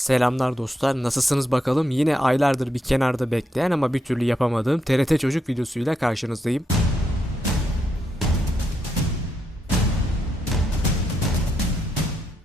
Selamlar dostlar. Nasılsınız bakalım? Yine aylardır bir kenarda bekleyen ama bir türlü yapamadığım TRT Çocuk videosuyla karşınızdayım.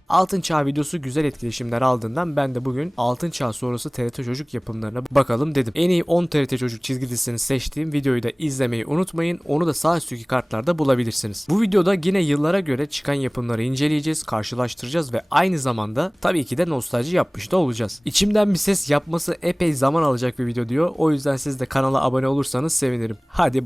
Altın Çağ videosu güzel etkileşimler aldığından ben de bugün Altın Çağ sonrası TRT Çocuk yapımlarına bakalım dedim. En iyi 10 TRT Çocuk çizgi dizisini seçtiğim videoyu da izlemeyi unutmayın. Onu da sağ üstteki kartlarda bulabilirsiniz. Bu videoda yine yıllara göre çıkan yapımları inceleyeceğiz, karşılaştıracağız ve aynı zamanda tabii ki de nostalji yapmış da olacağız. İçimden bir ses yapması epey zaman alacak bir video diyor. O yüzden siz de kanala abone olursanız sevinirim. Hadi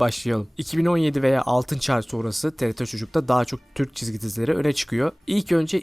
başlayalım. 2017 veya Altın Çağ sonrası TRT Çocuk'ta daha çok Türk çizgi dizileri öne çıkıyor. İlk önce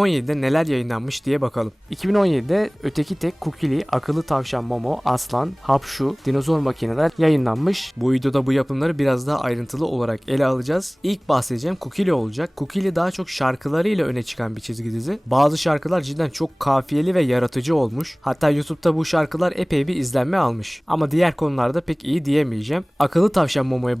2017'de neler yayınlanmış diye bakalım. 2017'de Öteki Tek, Kukili, Akıllı Tavşan Momo, Aslan, Hapşu, Dinozor Makineler yayınlanmış. Bu videoda bu yapımları biraz daha ayrıntılı olarak ele alacağız. İlk bahsedeceğim Kukili olacak. Kukili daha çok şarkılarıyla öne çıkan bir çizgi dizi. Bazı şarkılar cidden çok kafiyeli ve yaratıcı olmuş. Hatta YouTube'da bu şarkılar epey bir izlenme almış. Ama diğer konularda pek iyi diyemeyeceğim. Akıllı Tavşan Momo'ya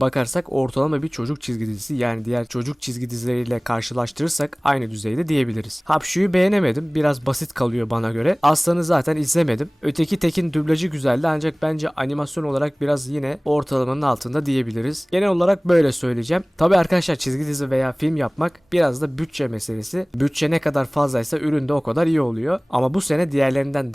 bakarsak ortalama bir çocuk çizgi dizisi yani diğer çocuk çizgi dizileriyle karşılaştırırsak aynı düzeyde diyebiliriz. Hapşu'yu beğenemedim. Biraz basit kalıyor bana göre. Aslan'ı zaten izlemedim. Öteki Tekin dublajı güzeldi ancak bence animasyon olarak biraz yine ortalamanın altında diyebiliriz. Genel olarak böyle söyleyeceğim. Tabi arkadaşlar çizgi dizi veya film yapmak biraz da bütçe meselesi. Bütçe ne kadar fazlaysa ürün de o kadar iyi oluyor. Ama bu sene diğerlerinden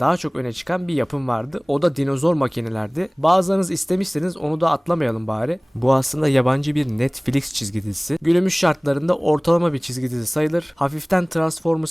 daha çok öne çıkan bir yapım vardı. O da dinozor makinelerdi. Bazılarınız istemişseniz onu da atlamayalım bari. Bu aslında yabancı bir Netflix çizgi dizisi. Günümüz şartlarında ortalama bir çizgi dizi sayılır. Hafiften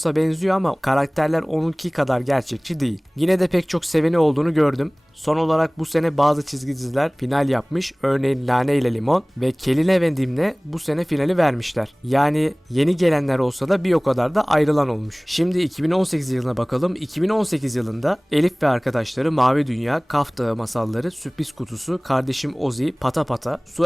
Transformers'a benziyor ama karakterler onunki kadar gerçekçi değil. Yine de pek çok seveni olduğunu gördüm. Son olarak bu sene bazı çizgi diziler final yapmış. Örneğin Lane ile Limon ve Keline ve bu sene finali vermişler. Yani yeni gelenler olsa da bir o kadar da ayrılan olmuş. Şimdi 2018 yılına bakalım. 2018 yılında Elif ve arkadaşları Mavi Dünya, Kaf Dağı Masalları, Sürpriz Kutusu, Kardeşim Ozi, Pata Pata, Su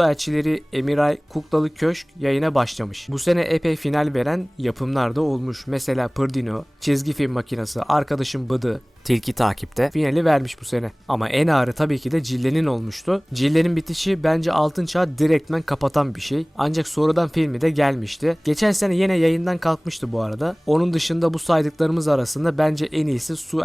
Elçileri, Emiray, Kuklalı Köşk yayına başlamış. Bu sene epey final veren yapımlar da olmuş. Mesela Pırdino, Çizgi Film Makinesi, Arkadaşım Bıdı, Tilki takipte finali vermiş bu sene. Ama en ağrı tabii ki de Cille'nin olmuştu. Cille'nin bitişi bence Altın Çağ direktmen kapatan bir şey. Ancak sonradan filmi de gelmişti. Geçen sene yine yayından kalkmıştı bu arada. Onun dışında bu saydıklarımız arasında bence en iyisi Su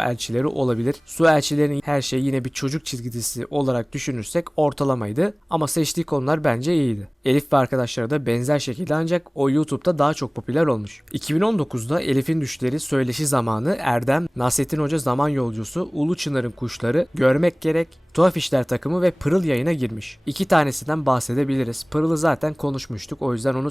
Elçileri olabilir. Su Elçilerin her şey yine bir çocuk çizgi olarak düşünürsek ortalamaydı. Ama seçtiği konular bence iyiydi. Elif ve arkadaşları da benzer şekilde ancak o YouTube'da daha çok popüler olmuş. 2019'da Elif'in Düşleri Söyleşi Zamanı Erdem, Nasrettin Hoca Zaman Yolcusu, Ulu Çınar'ın Kuşları, Görmek Gerek, Tuhaf İşler takımı ve Pırıl yayına girmiş. İki tanesinden bahsedebiliriz. Pırıl'ı zaten konuşmuştuk o yüzden onu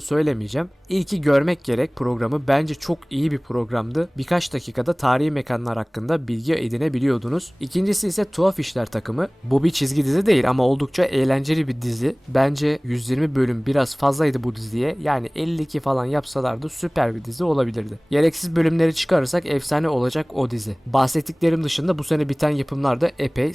söylemeyeceğim. İlki Görmek Gerek programı bence çok iyi bir programdı. Birkaç dakikada tarihi mekanlar hakkında bilgi edinebiliyordunuz. İkincisi ise Tuhaf İşler takımı. Bu bir çizgi dizi değil ama oldukça eğlenceli bir dizi. Bence 120 bölüm biraz fazlaydı bu diziye. Yani 52 falan yapsalardı süper bir dizi olabilirdi. Gereksiz bölümleri çıkarırsak efsane olacak o dizi. Bahsettiklerim dışında bu sene biten yapımlar da epey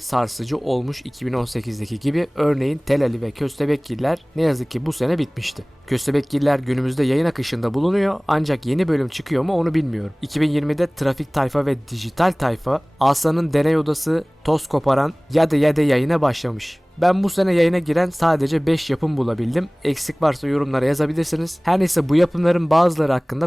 sarsıcı olmuş 2018'deki gibi. Örneğin Tel Ali ve Köstebekgiller ne yazık ki bu sene bitmişti. Köstebekgiller günümüzde yayın akışında bulunuyor ancak yeni bölüm çıkıyor mu onu bilmiyorum. 2020'de Trafik Tayfa ve Dijital Tayfa, Aslan'ın deney odası, toz koparan ya da ya da yayına başlamış. Ben bu sene yayına giren sadece 5 yapım bulabildim. Eksik varsa yorumlara yazabilirsiniz. Her neyse bu yapımların bazıları hakkında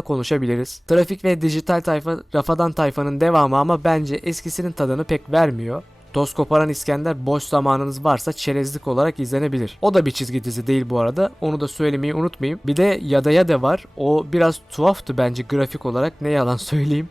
konuşabiliriz. Trafik ve dijital tayfa Rafadan tayfanın devamı ama bence eskisinin tadını pek vermiyor. Toz koparan İskender boş zamanınız varsa çerezlik olarak izlenebilir. O da bir çizgi dizi değil bu arada. Onu da söylemeyi unutmayayım. Bir de Yada Yada var. O biraz tuhaftı bence grafik olarak. Ne yalan söyleyeyim.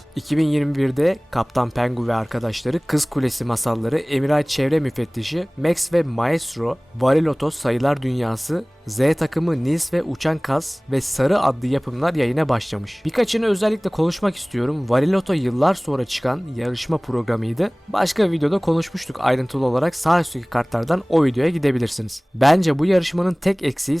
2021'de Kaptan Pengu ve arkadaşları, Kız Kulesi masalları, Emiray Çevre Müfettişi, Max ve Maestro, Varilotos Sayılar Dünyası, Z takımı Nils ve Uçan Kaz ve Sarı adlı yapımlar yayına başlamış. Birkaçını özellikle konuşmak istiyorum. Variloto yıllar sonra çıkan yarışma programıydı. Başka videoda konuşmuştuk ayrıntılı olarak sağ üstteki kartlardan o videoya gidebilirsiniz. Bence bu yarışmanın tek eksiği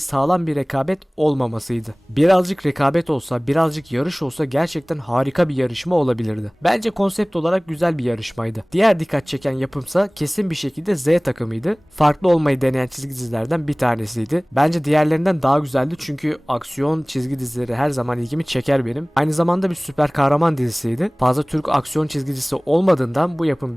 sağlam bir rekabet olmamasıydı. Birazcık rekabet olsa, birazcık yarış olsa gerçekten harika bir yarışma olabilirdi. Bence konsept olarak güzel bir yarışmaydı. Diğer dikkat çeken yapımsa kesin bir şekilde Z takımıydı. Farklı olmayı deneyen çizgi dizilerden bir tanesiydi. Ben Bence diğerlerinden daha güzeldi çünkü aksiyon çizgi dizileri her zaman ilgimi çeker benim. Aynı zamanda bir süper kahraman dizisiydi. Fazla Türk aksiyon çizgi dizisi olmadığından bu yapım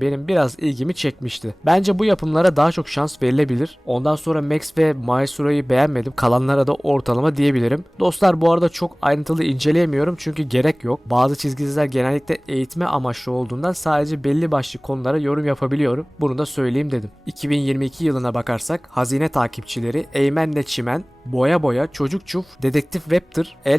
benim biraz ilgimi çekmişti. Bence bu yapımlara daha çok şans verilebilir. Ondan sonra Max ve Maestra'yı beğenmedim. Kalanlara da ortalama diyebilirim. Dostlar bu arada çok ayrıntılı inceleyemiyorum çünkü gerek yok. Bazı çizgi diziler genellikle eğitme amaçlı olduğundan sadece belli başlı konulara yorum yapabiliyorum. Bunu da söyleyeyim dedim. 2022 yılına bakarsak hazine takipçileri Eymen'le Çimen, Boya Boya, Çocuk Çuf, Dedektif Raptor, El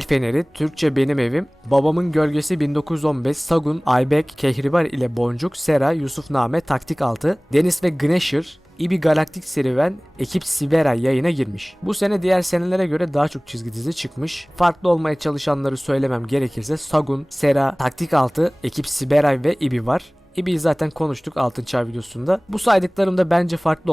Feneri, Türkçe Benim Evim, Babamın Gölgesi 1915, Sagun, Aybek, Kehribar ile Boncuk, Sera, Yusufname, Taktik 6, Deniz ve Gneşir, İbi Galaktik Serüven ekip Sibera yayına girmiş. Bu sene diğer senelere göre daha çok çizgi dizi çıkmış. Farklı olmaya çalışanları söylemem gerekirse Sagun, Sera, Taktik 6, ekip Sibera ve İbi var. İbi'yi zaten konuştuk Altın Çağ videosunda. Bu saydıklarımda bence farklı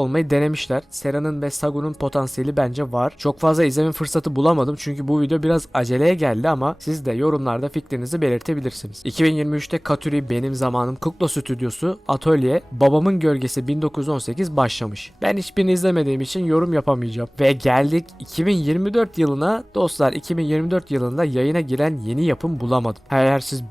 olmayı denemişler. Sera'nın ve Sagun'un potansiyeli bence var. Çok fazla izleme fırsatı bulamadım çünkü bu video biraz aceleye geldi ama siz de yorumlarda fikrinizi belirtebilirsiniz. 2023'te Katuri Benim Zamanım Kukla Stüdyosu Atölye Babamın Gölgesi 1918 başlamış. Ben hiçbirini izlemediğim için yorum yapamayacağım. Ve geldik 2024 yılına. Dostlar 2024 yılında yayına giren yeni yapım bulamadım. Eğer siz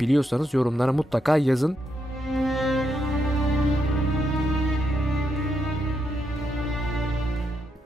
biliyorsanız yorumlara mutlaka yazın.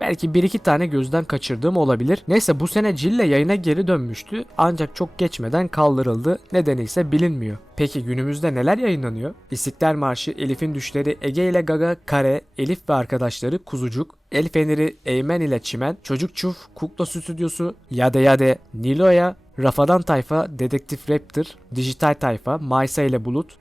Belki bir iki tane gözden kaçırdığım olabilir. Neyse bu sene Cille yayına geri dönmüştü ancak çok geçmeden kaldırıldı. Nedeni ise bilinmiyor. Peki günümüzde neler yayınlanıyor? İstiklal Marşı, Elif'in Düşleri, Ege ile Gaga, Kare, Elif ve arkadaşları, Kuzucuk, El Feneri, Eymen ile Çimen, Çocuk Çuf, Kukla Stüdyosu, Yade Yade, Niloya, Rafadan Tayfa, Dedektif Raptor, Dijital Tayfa, Maysa ile Bulut,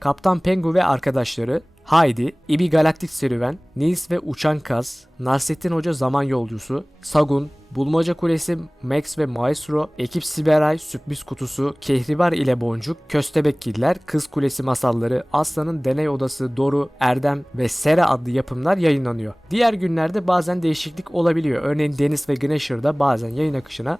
Kaptan Pengu ve arkadaşları, Haydi, İbi Galaktik Serüven, Nils ve Uçan Kaz, Nasrettin Hoca Zaman Yolcusu, Sagun, Bulmaca Kulesi, Max ve Maestro, Ekip Siberay, Sürpriz Kutusu, Kehribar ile Boncuk, Köstebekgiller, Kız Kulesi Masalları, Aslan'ın Deney Odası, Doru, Erdem ve Sera adlı yapımlar yayınlanıyor. Diğer günlerde bazen değişiklik olabiliyor. Örneğin Deniz ve Gneşir'da bazen yayın akışına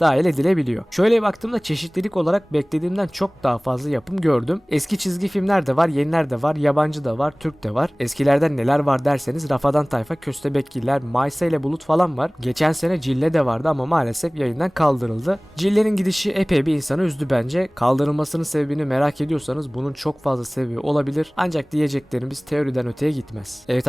dahil edilebiliyor. Şöyle baktığımda çeşitlilik olarak beklediğimden çok daha fazla yapım gördüm. Eski çizgi filmler de var, yeniler de var, yabancı da var, Türk de var. Eskilerden neler var derseniz Rafadan Tayfa, Köstebekgiller, Maysa ile Bulut falan var. Geçen sene Cille de vardı ama maalesef yayından kaldırıldı. Cille'nin gidişi epey bir insanı üzdü bence. Kaldırılmasının sebebini merak ediyorsanız bunun çok fazla sebebi olabilir. Ancak diyeceklerimiz teoriden öteye gitmez. Evet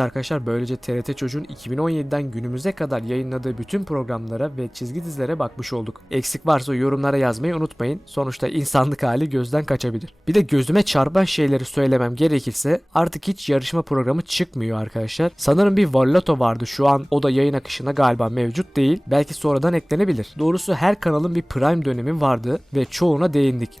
arkadaşlar böylece TRT Çocuğun 2017'den günümüze kadar yayınladığı bütün programlara ve çizgi dizilere bakmış olduk. Eksik varsa yorumlara yazmayı unutmayın. Sonuçta insanlık hali gözden kaçabilir. Bir de gözüme çarpan şeyleri söylemem gerekirse artık hiç yarışma programı çıkmıyor arkadaşlar. Sanırım bir Vallato vardı şu an o da yayın akışında galiba mevcut değil. Belki sonradan eklenebilir. Doğrusu her kanalın bir prime dönemi vardı ve çoğuna değindik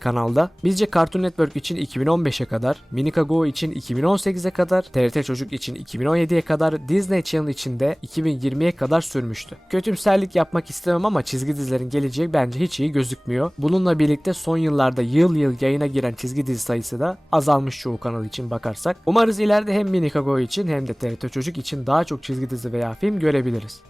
kanalda. Bizce Cartoon Network için 2015'e kadar, Minika Go için 2018'e kadar, TRT Çocuk için 2017'ye kadar, Disney Channel için de 2020'ye kadar sürmüştü. Kötümserlik yapmak istemem ama çizgi dizilerin geleceği bence hiç iyi gözükmüyor. Bununla birlikte son yıllarda yıl yıl yayına giren çizgi dizi sayısı da azalmış çoğu kanal için bakarsak. Umarız ileride hem Minika Go için hem de TRT Çocuk için daha çok çizgi dizi veya film görebiliriz.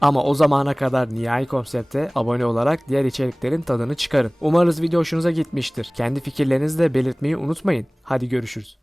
Ama o zamana kadar nihai konsepte abone olarak diğer içeriklerin tadını çıkarın. Umarız video hoşunuza gitmiştir. Kendi fikirlerinizi de belirtmeyi unutmayın. Hadi görüşürüz.